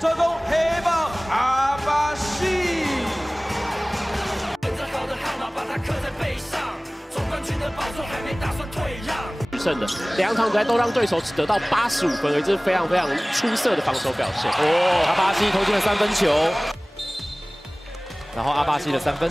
特工黑豹阿巴西。胜的两场比赛都让对手只得到八十五分，而这是非常非常出色的防守表现。哦，阿巴西投进了三分球，然后阿巴西的三分。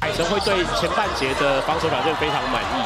海神会对前半节的防守表现非常满意。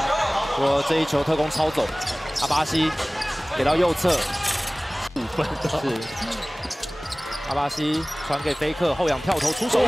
我这一球特工抄走，阿巴西给到右侧，五分是。阿巴西传给菲克，后仰跳投出手。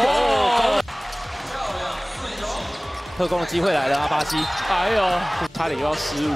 特工的机会来了，阿巴西，哎呦，差点又要失误。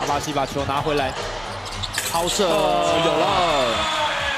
阿巴西把球拿回来，抛射。有了，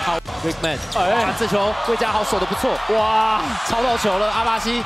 好，Rickman，哎，这球魏家豪守的不错，哇，抄到球了，阿巴西，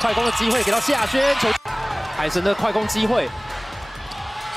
快攻的机会给到夏轩，球，海神的快攻机会，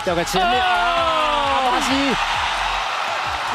掉给前面，阿巴西，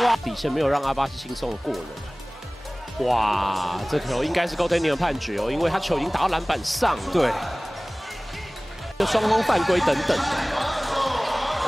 哇，底线没有让阿巴西轻松的过人，哇，这球应该是 Golden 的判决哦，因为他球已经打到篮板上了，对。双方犯规等等，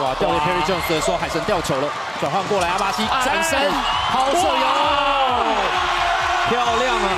哇！掉给 Perry Jones 的时候，海神掉球了，转换过来，阿巴西转身抛射，有漂亮啊！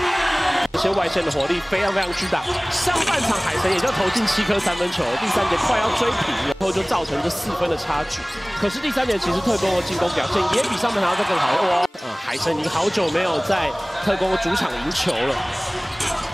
外线的火力非常非常巨大。上半场海神也就投进七颗三分球，第三节快要追平，然后就造成这四分的差距。可是第三节其实特工的进攻表现也比上半场要再更好。哇！嗯，海神已经好久没有在特工主场赢球了。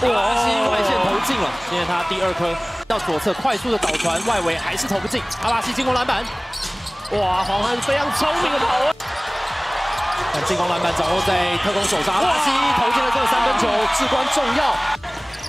阿巴西外线投进了，今天他第二颗。到左侧快速的倒传，外围还是投不进。阿巴西进攻篮板，哇，黄汉非常聪明的跑。但进攻篮板掌握在特工手上，阿巴西投进了这个三分球，至关重要。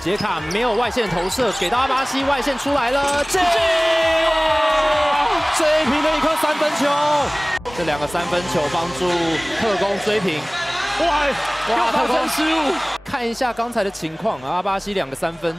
杰卡没有外线投射，给到阿巴西外线出来了，进！追平的一颗三分球，这两个三分球帮助特工追平。哇，哇，特工失误。看一下刚才的情况，阿巴西两个三分。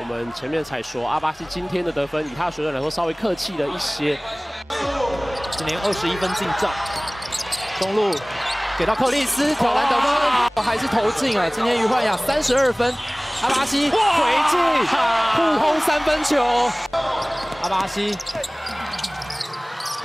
我们前面才说，阿巴西今天的得分以他的水准来说稍微客气了一些。今年二十一分进账，中路给到克里斯挑篮得分，还是投进啊！今天于焕雅三十二分，阿巴西回进，互轰三分球，阿巴西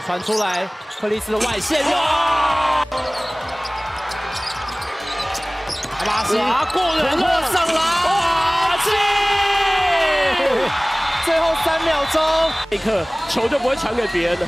传出来，克里斯的外线，阿巴西过人了，上篮。最后三秒钟，立刻球就不会传给别人了。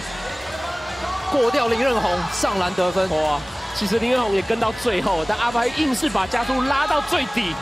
过掉林任宏上篮得分。哇，其实林任宏也跟到最后，但阿白硬是把加速拉到最底，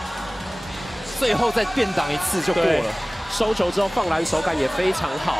最后再变挡一次就过了。收球之后放篮手感也非常好。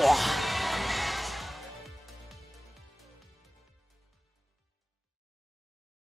哇。